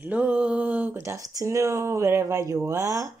Hello, good afternoon, wherever you are.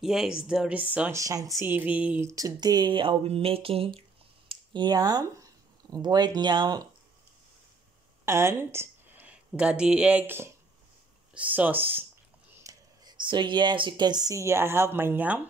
Here is Doris Sunshine TV. Today I'll be making yam, boiled yam, and garden egg sauce. So, yeah, as you can see here, I have my yam.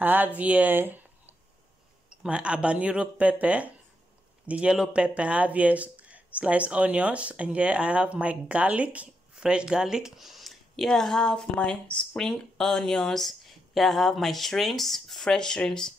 I have here my habanero pepper, the yellow pepper. I have here sliced onions, and here I have my garlic, fresh garlic. Here I have my spring onions. Here I have my shrimps, fresh shrimps,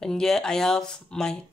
and here I have my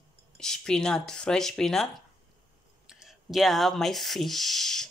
spinach, fresh spinach. Here I have my fish,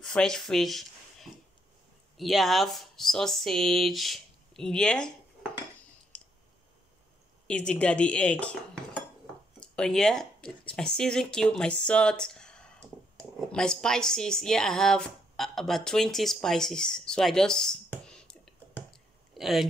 fresh fish. Here I have sausage. Here is the garden egg. On here, it's my season cube, my salt, my spices. Here I have about 20 spices. So I just uh,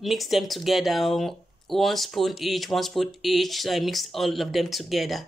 mix them together. One spoon each, one spoon each. So I mix all of them together.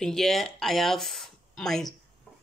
And here I have my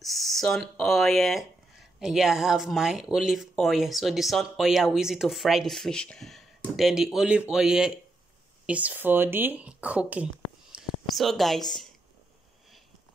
sun oil. And here I have my olive oil. So the sun oil we use it to fry the fish. Then the olive oil is for the cooking so guys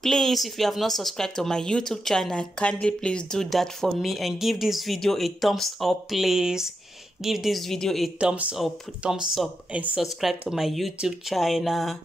please if you have not subscribed to my youtube channel kindly please do that for me and give this video a thumbs up please. Give this video a thumbs up thumbs up and subscribe to my youtube channel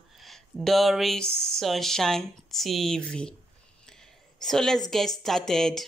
doris sunshine tv so let's get started.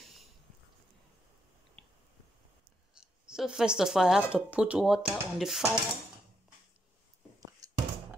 So first of all i have to put water on the fire.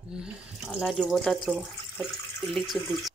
Mm-hmm. Allow the water to a little bit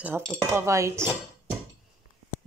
so I have to cover it.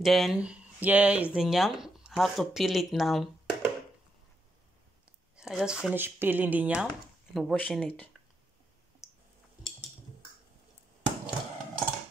Then here is the yam. I have to peel it now. So I just finished peeling the yam and washing it.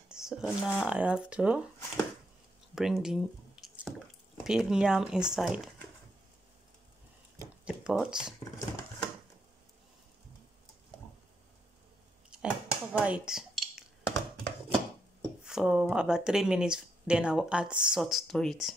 So now I have to bring the peeled yam inside the pot. And cover it for about three minutes then I will add salt to it.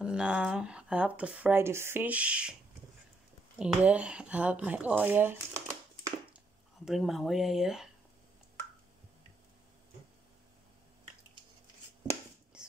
Now I have to fry the fish. Yeah, I have my oil. I'll bring my oil here.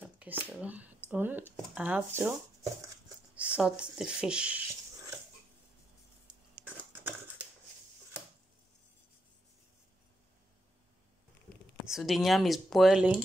Okay so on I have to salt the fish so the yam is boiling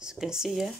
as you can see here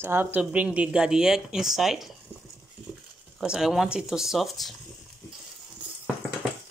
so I have to bring the garden egg inside because I want it to soft.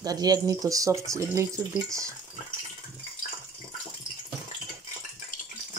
Garden egg need to soft a little bit.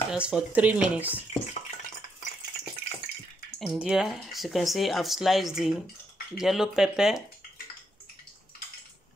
Just for three minutes. And here as you can see I've sliced the yellow pepper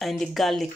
and the garlic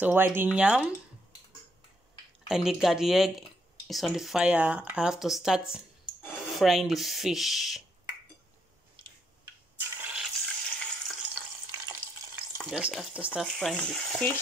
so while the yam and the garden egg is on the fire I have to start frying the fish. Just have to start frying the fish.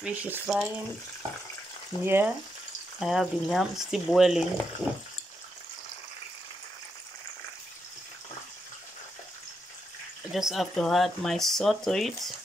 Fish is frying. Yeah, I have the yam still boiling just have to add my salt to it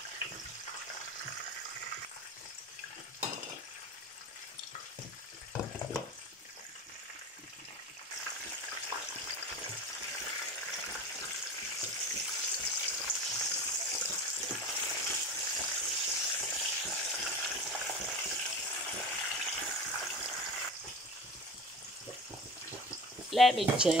let me check.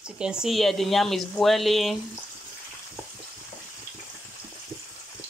As you can see here the yam is boiling.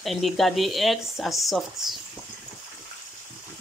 And the garden eggs are soft.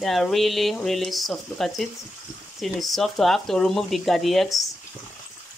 They are really really soft. Look at it. It is soft. So i have to remove the garden eggs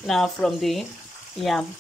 now from the yam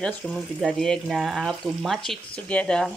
I just remove the garden egg now. I have to match it together.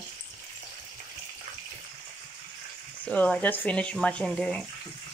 So I just finished matching the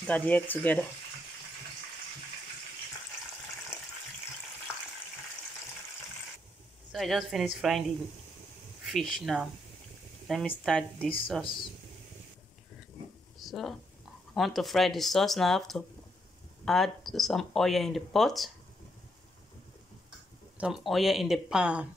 garden egg together. So I just finished frying the fish now. Let me start this sauce. So I want to fry the sauce now. I have to add some oil in the pot some oil in the pan.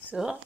So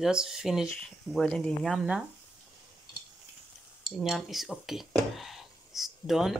just finish boiling the yam now. The yam is okay. It's done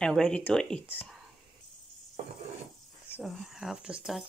and ready to eat. So I have to start.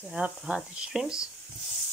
So I have to add the shrimps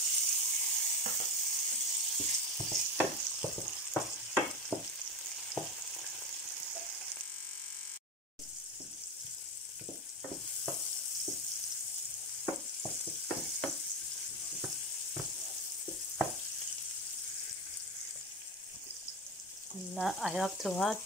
now I have to add.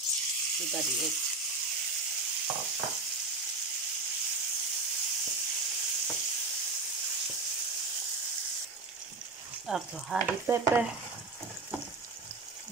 Sugar the egg I have to add the pepper.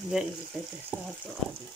There is the pepper so I have to add it.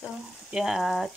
So yeah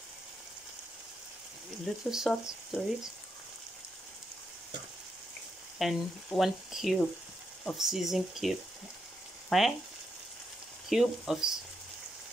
little salt to it. And one cube of season cube. Right cube of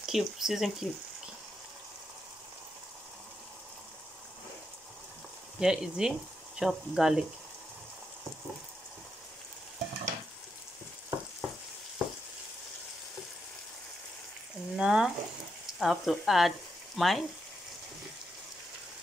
cube season cube. Here is the chopped garlic. And now I have to add my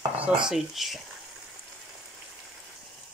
sausage.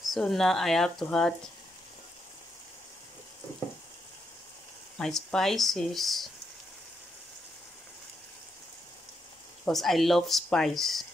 So now I have to add my spices because I love spice.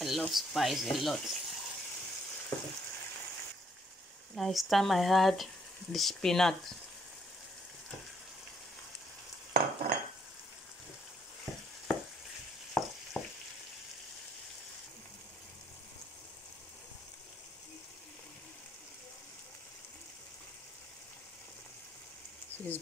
I love spice a lot. Next time I had the spinach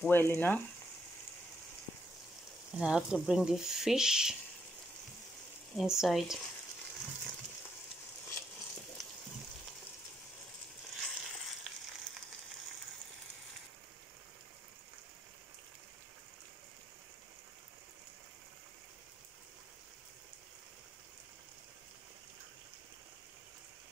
so enough and I have to bring the fish inside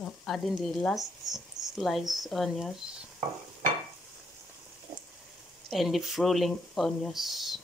so adding the last sliced onions and the frowning onions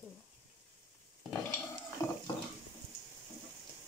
so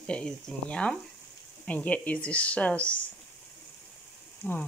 here is the yam and here is the sauce hmm.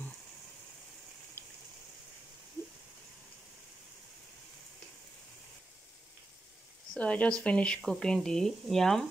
so I just finished cooking the yam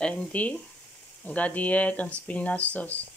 and the the and spinach sauce.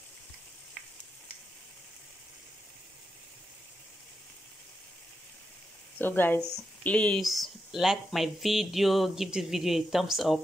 So guys please like my video give this video a thumbs up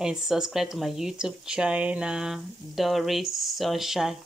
and subscribe to my youtube channel doris sunshine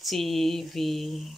tv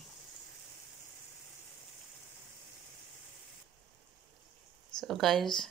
so guys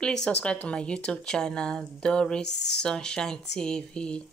please subscribe to my youtube channel doris sunshine tv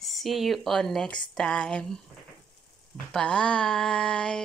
see you all next time. Bye.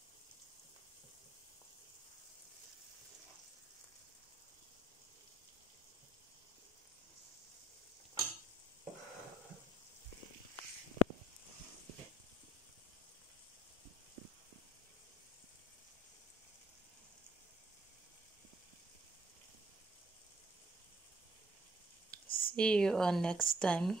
See you all next time.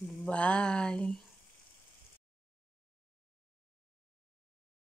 Bye.